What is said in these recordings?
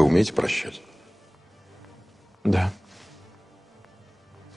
Вы умеете прощать? Да.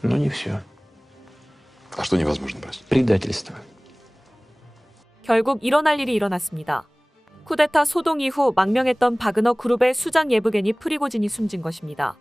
Но не все. А что невозможно простить? Предательство. 결국 일어날 일이 일어났습니다. 쿠데타 소동 이후 망명했던 바그너 그룹의 수장 예브겐이 프리고진이 숨진 것입니다.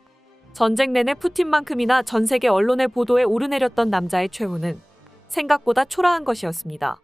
전쟁 내내 푸틴만큼이나 전 세계 언론의 보도에 오르내렸던 남자의 최후는 생각보다 초라한 것이었습니다.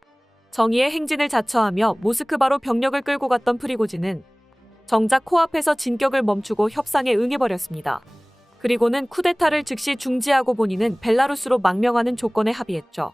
정의의 행진을 자처하며 모스크바로 병력을 끌고 갔던 프리고진은 정작 코앞에서 진격을 멈추고 협상에 응해버렸습니다. 그리고는 쿠데타를 즉시 중지하고 본인은 벨라루스로 망명하는 조건에 합의했죠.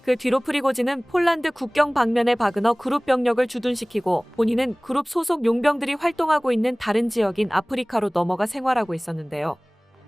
그 뒤로 프리고진은 폴란드 국경 방면에 바그너 그룹 병력을 주둔시키고 본인은 그룹 소속 용병들이 활동하고 있는 다른 지역인 아프리카로 넘어가 생활하고 있었는데요.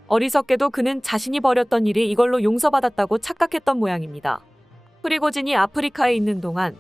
어리석게도 그는 자신이 벌였던 일이 이걸로 용서받았다고 착각했던 모양입니다. 프리고진이 아프리카에 있는 동안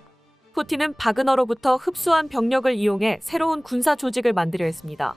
푸틴은 바그너로부터 흡수한 병력을 이용해 새로운 군사 조직을 만들려 했습니다.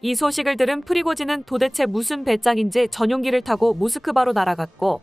이 소식을 들은 프리고진은 도대체 무슨 배짱인지 전용기를 타고 모스크바로 날아갔고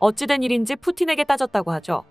어찌된 일인지 푸틴에게 따졌다고 하죠.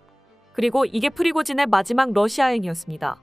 그리고 이게 프리고진의 마지막 러시아행이었습니다.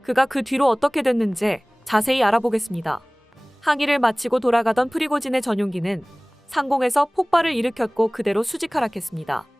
그가 그 뒤로 어떻게 됐는지 자세히 알아보겠습니다. 항의를 마치고 돌아가던 프리고진의 전용기는 상공에서 폭발을 일으켰고 그대로 수직하락했습니다.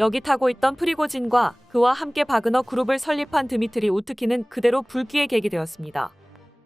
여기 타고 있던 프리고진과 그와 함께 바그너 그룹을 설립한 드미트리 우트키는 그대로 불길에 객이되었습니다.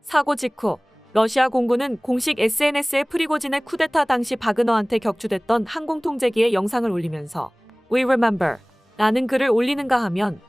사고 직후 러시아 공군은 공식 SNS에 프리고진의 쿠데타 당시 바그너한테 격추됐던 항공통제기의 영상을 올리면서 We remember 라는 글을 올리는가 하면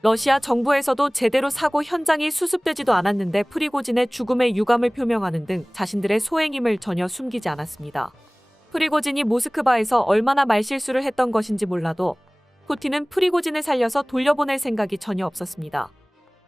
러시아 정부에서도 제대로 사고 현장이 수습되지도 않았는데 프리고진의 죽음의 유감을 표명하는 등 자신들의 소행임을 전혀 숨기지 않았습니다. 프리고진이 모스크바에서 얼마나 말실수를 했던 것인지 몰라도 푸틴은 프리고진을 살려서 돌려보낼 생각이 전혀 없었습니다.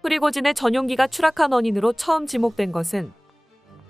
프리고진의 전용기가 추락한 원인으로 처음 지목된 것은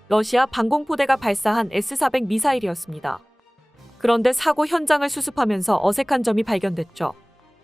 러시아 방공포대가 발사한 S-400 미사일이었습니다. 그런데 사고 현장을 수습하면서 어색한 점이 발견됐죠.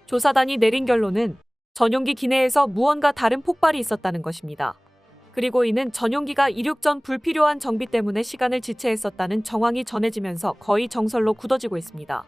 조사단이 내린 결론은 전용기 기내에서 무언가 다른 폭발이 있었다는 것입니다. 그리고 이는 전용기가 이륙 전 불필요한 정비 때문에 시간을 지체했었다는 정황이 전해지면서 거의 정설로 굳어지고 있습니다.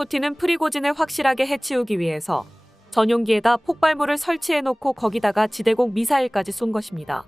푸틴은 프리고진을 확실하게 해치우기 위해서 전용기에다 폭발물을 설치해놓고 거기다가 지대공 미사일까지 쏜 것입니다.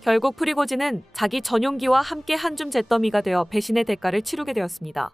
결국 프리고진은 자기 전용기와 함께 한줌 잿더미가 되어 배신의 대가를 치르게 되었습니다.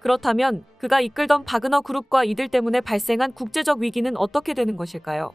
그렇다면 그가 이끌던 바그너 그룹과 이들 때문에 발생한 국제적 위기는 어떻게 되는 것일까요?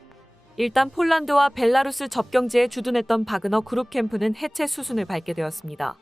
일단 폴란드와 벨라루스 접경지에 주둔했던 바그너 그룹 캠프는 해체 수순을 밟게 되었습니다.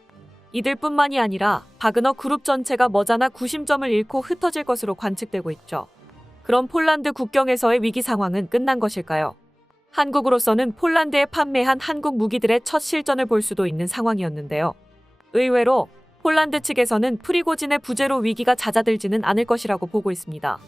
이들뿐만이 아니라 바그너 그룹 전체가 머자나 구심점을 잃고 흩어질 것으로 관측되고 있죠. 그럼 폴란드 국경에서의 위기 상황은 끝난 것일까요? 한국으로서는 폴란드에 판매한 한국 무기들의 첫 실전을 볼 수도 있는 상황이었는데요. 의외로 폴란드 측에서는 프리고진의 부재로 위기가 잦아들지는 않을 것이라고 보고 있습니다.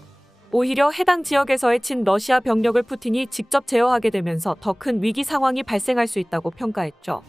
오히려 해당 지역에서의 친 러시아 병력을 푸틴이 직접 제어하게 되면서 더 큰 위기 상황이 발생할 수 있다고 평가했죠.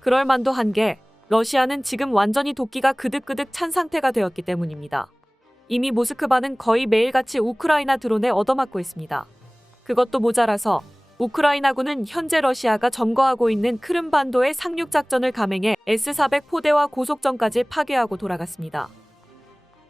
그럴 만도 한 게 러시아는 지금 완전히 도끼가 그득그득 찬 상태가 되었기 때문입니다. 이미 모스크바는 거의 매일같이 우크라이나 드론에 얻어맞고 있습니다. 그것도 모자라서 우크라이나군은 현재 러시아가 점거하고 있는 크림반도의 상륙 작전을 감행해 S-400 포대와 고속정까지 파괴하고 돌아갔습니다.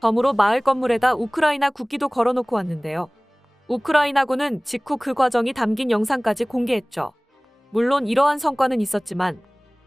덤으로 마을 건물에다 우크라이나 국기도 걸어놓고 왔는데요. 우크라이나군은 직후 그 과정이 담긴 영상까지 공개했죠. 물론 이러한 성과는 있었지만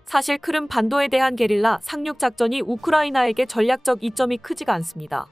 사실 크림 반도에 대한 게릴라 상륙 작전이 우크라이나에게 전략적 이점이 크지가 않습니다.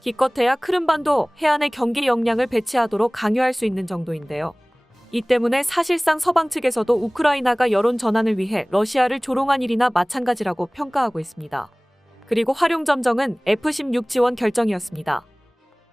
기껏해야 크림 반도 해안의 경계 역량을 배치하도록 강요할 수 있는 정도인데요. 이 때문에 사실상 서방 측에서도 우크라이나가 여론 전환을 위해 러시아를 조롱한 일이나 마찬가지라고 평가하고 있습니다. 그리고 활용점정은 F-16 지원 결정이었습니다.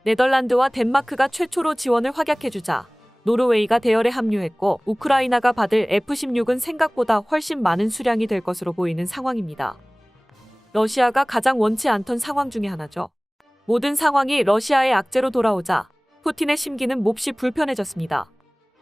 네덜란드와 덴마크가 최초로 지원을 확약해주자 노르웨이가 대열에 합류했고 우크라이나가 받을 F-16은 생각보다 훨씬 많은 수량이 될 것으로 보이는 상황입니다. 러시아가 가장 원치 않던 상황 중의 하나죠. 모든 상황이 러시아의 악재로 돌아오자 푸틴의 심기는 몹시 불편해졌습니다.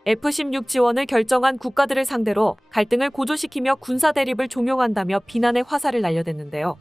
F-16 지원을 결정한 국가들을 상대로 갈등을 고조시키며 군사 대립을 종용한다며 비난의 화살을 날려댔는데요.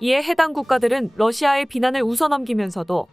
이에 해당 국가들은 러시아의 비난을 웃어넘기면서도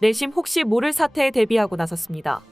내심 혹시 모를 사태에 대비하고 나섰습니다.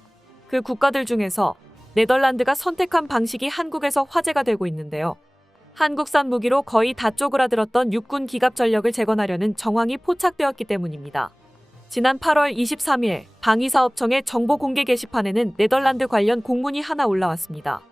그 국가들 중에서 네덜란드가 선택한 방식이 한국에서 화제가 되고 있는데요. 한국산 무기로 거의 다 쪼그라들었던 육군 기갑 전력을 재건하려는 정황이 포착되었기 때문입니다. 지난 8월 23일 방위사업청의 정보 공개 게시판에는 네덜란드 관련 공문이 하나 올라왔습니다.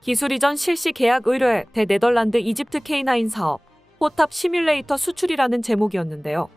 기술 이전 실시 계약 의뢰 대 네덜란드 이집트 K9 사업 포탑 시뮬레이터 수출이라는 제목이었는데요.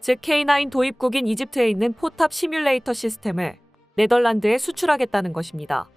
즉 K9 도입국인 이집트에 있는 포탑 시뮬레이터 시스템을 네덜란드에 수출하겠다는 것입니다.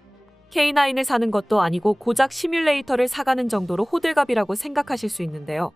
K9을 사는 것도 아니고 고작 시뮬레이터를 사가는 정도로 호들갑이라고 생각하실 수 있는데요.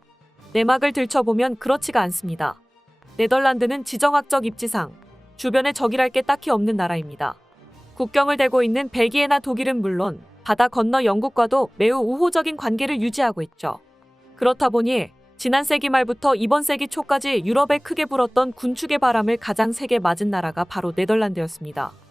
내막을 들춰보면 그렇지가 않습니다. 네덜란드는 지정학적 입지상 주변에 적이랄 게 딱히 없는 나라입니다. 국경을 대고 있는 벨기에나 독일은 물론 바다 건너 영국과도 매우 우호적인 관계를 유지하고 있죠. 그렇다 보니 지난 세기 말부터 이번 세기 초까지 유럽에 크게 불었던 군축의 바람을 가장 세게 맞은 나라가 바로 네덜란드였습니다.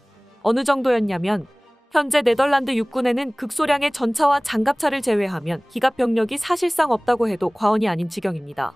어느 정도였냐면 현재 네덜란드 육군에는 극소량의 전차와 장갑차를 제외하면 기갑 병력이 사실상 없다고 해도 과언이 아닌 지경입니다.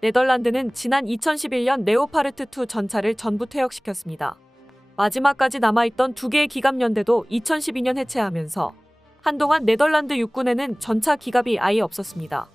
네덜란드는 지난 2011년 네오파르트2 전차를 전부 퇴역시켰습니다. 마지막까지 남아있던 두 개의 기갑 연대도 2012년 해체하면서 한동안 네덜란드 육군에는 전차 기갑이 아예 없었습니다.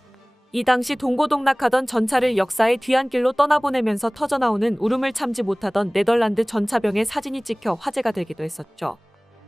이 당시 동고동락하던 전차를 역사의 뒤안길로 떠나보내면서 터져나오는 울음을 참지 못하던 네덜란드 전차병의 사진이 찍혀 화제가 되기도 했었죠.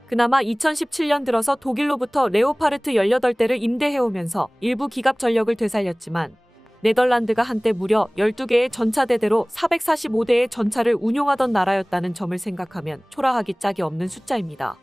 그나마 2017년 들어서 독일로부터 레오파르트 18대를 임대해오면서 일부 기갑 전력을 되살렸지만 네덜란드가 한때 무려 12개의 전차대대로 445대의 전차를 운용하던 나라였다는 점을 생각하면 초라하기 짝이 없는 숫자입니다.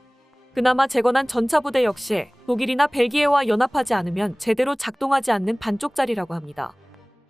그나마 재건한 전차 부대 역시 독일이나 벨기에와 연합하지 않으면 제대로 작동하지 않는 반쪽짜리라고 합니다.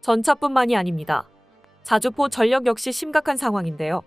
전차뿐만이 아닙니다. 자주포 전력 역시 심각한 상황인데요.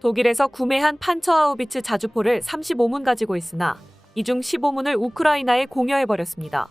독일에서 구매한 판처하우비츠 자주포를 35문 가지고 있으나 이 중 15문을 우크라이나에 공여해버렸습니다.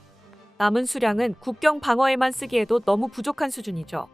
남은 수량은 국경 방어에만 쓰기에도 너무 부족한 수준이죠.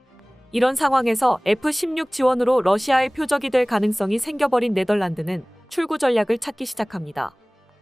이런 상황에서 F-16 지원으로 러시아의 표적이 될 가능성이 생겨버린 네덜란드는 출구 전략을 찾기 시작합니다.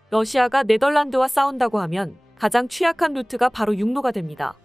러시아가 네덜란드와 싸운다고 하면 가장 취약한 루트가 바로 육로가 됩니다.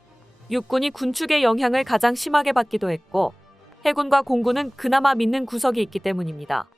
육군이 군축의 영향을 가장 심하게 받기도 했고 해군과 공군은 그나마 믿는 구석이 있기 때문입니다.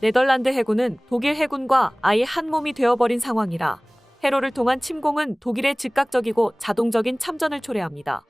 네덜란드 해군은 독일 해군과 아예 한 몸이 되어버린 상황이라 해로를 통한 침공은 독일의 즉각적이고 자동적인 참전을 초래합니다.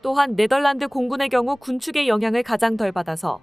또한 네덜란드 공군의 경우 군축의 영향을 가장 덜 받아서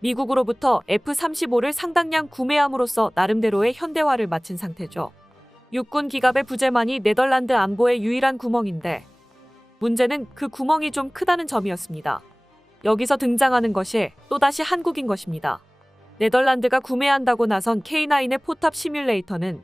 미국으로부터 F-35를 상당량 구매함으로써 나름대로의 현대화를 마친 상태죠. 육군 기갑의 부재만이 네덜란드 안보의 유일한 구멍인데 문제는 그 구멍이 좀 크다는 점이었습니다. 여기서 등장하는 것이 또다시 한국인 것입니다. 네덜란드가 구매한다고 나선 K9의 포탑 시뮬레이터는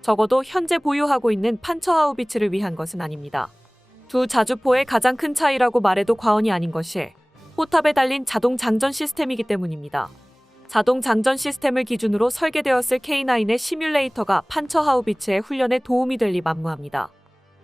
적어도 현재 보유하고 있는 판처하우비츠를 위한 것은 아닙니다. 두 자주포의 가장 큰 차이라고 말해도 과언이 아닌 것이 포탑에 달린 자동 장전 시스템이기 때문입니다. 자동 장전 시스템을 기준으로 설계되었을 K9의 시뮬레이터가 판처 하우비츠의 훈련에 도움이 될리 만무합니다.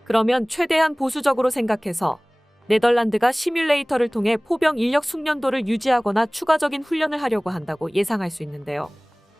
그러면 최대한 보수적으로 생각해서 네덜란드가 시뮬레이터를 통해 포병 인력 숙련도를 유지하거나 추가적인 훈련을 하려고 한다고 예상할 수 있는데요.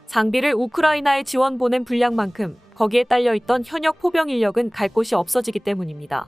장비를 우크라이나에 지원 보낸 분량만큼 거기에 딸려 있던 현역 포병 인력은 갈 곳이 없어지기 때문입니다.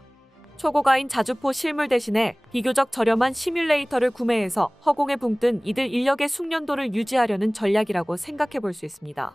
초고가인 자주포 실물 대신에 비교적 저렴한 시뮬레이터를 구매해서 허공에 붕뜬 이들 인력의 숙련도를 유지하려는 전략이라고 생각해 볼 수 있습니다.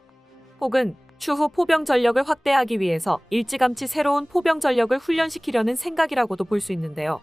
혹은 추후 포병 전력을 확대하기 위해서 일찌감치 새로운 포병 전력을 훈련시키려는 생각이라고도 볼 수 있는데요.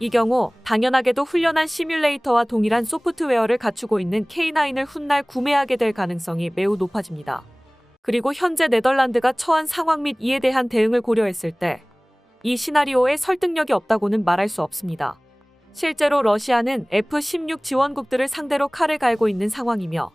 이 경우 당연하게도 훈련한 시뮬레이터와 동일한 소프트웨어를 갖추고 있는 K9을 훗날 구매하게 될 가능성이 매우 높아집니다. 그리고 현재 네덜란드가 처한 상황 및 이에 대한 대응을 고려했을 때 이 시나리오에 설득력이 없다고는 말할 수 없습니다. 실제로 러시아는 F-16 지원국들을 상대로 칼을 갈고 있는 상황이며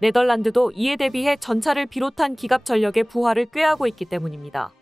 네덜란드도 이에 대비해 전차를 비롯한 기갑 전력의 부하를 꾀하고 있기 때문입니다.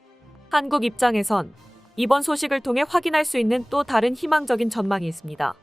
한국 입장에선 이번 소식을 통해 확인할 수 있는 또 다른 희망적인 전망이 있습니다.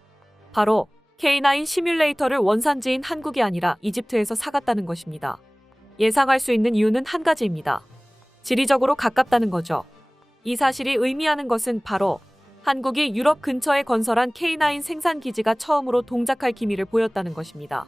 바로 K9 시뮬레이터를 원산지인 한국이 아니라 이집트에서 사갔다는 것입니다. 예상할 수 있는 이유는 한 가지입니다. 지리적으로 가깝다는 거죠. 이 사실이 의미하는 것은 바로 한국이 유럽 근처에 건설한 K9 생산 기지가 처음으로 동작할 기미를 보였다는 것입니다.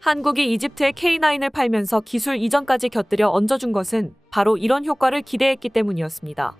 한국이 이집트에 K9을 팔면서 기술 이전까지 곁들여 얹어준 것은 바로 이런 효과를 기대했기 때문이었습니다.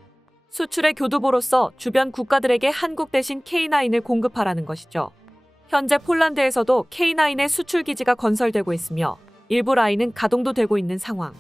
수출의 교두보로서 주변 국가들에게 한국 대신 K9을 공급하라는 것이죠. 현재 폴란드에서도 K9의 수출 기지가 건설되고 있으며 일부 라인은 가동도 되고 있는 상황.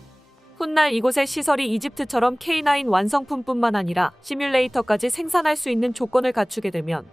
훗날 이곳의 시설이 이집트처럼 K9 완성품뿐만 아니라 시뮬레이터까지 생산할 수 있는 조건을 갖추게 되면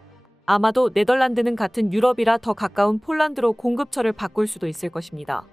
아마도 네덜란드는 같은 유럽이라 더 가까운 폴란드로 공급처를 바꿀 수도 있을 것입니다.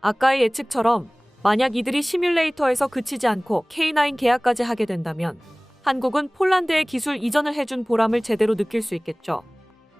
아까의 예측처럼 만약 이들이 시뮬레이터에서 그치지 않고 K9 계약까지 하게 된다면 한국은 폴란드의 기술 이전을 해준 보람을 제대로 느낄 수 있겠죠.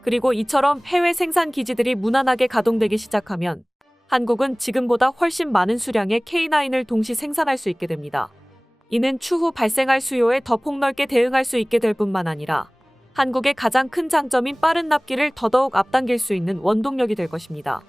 그리고 이처럼 해외 생산 기지들이 무난하게 가동되기 시작하면 한국은 지금보다 훨씬 많은 수량의 K9을 동시 생산할 수 있게 됩니다. 이는 추후 발생할 수요에 더 폭넓게 대응할 수 있게 될 뿐만 아니라 한국의 가장 큰 장점인 빠른 납기를 더더욱 앞당길 수 있는 원동력이 될 것입니다.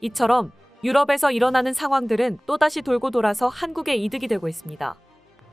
이처럼 유럽에서 일어나는 상황들은 또다시 돌고 돌아서 한국의 이득이 되고 있습니다.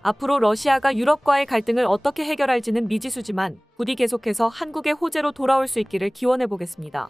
앞으로 러시아가 유럽과의 갈등을 어떻게 해결할지는 미지수지만 부디 계속해서 한국의 호재로 돌아올 수 있기를 기원해 보겠습니다.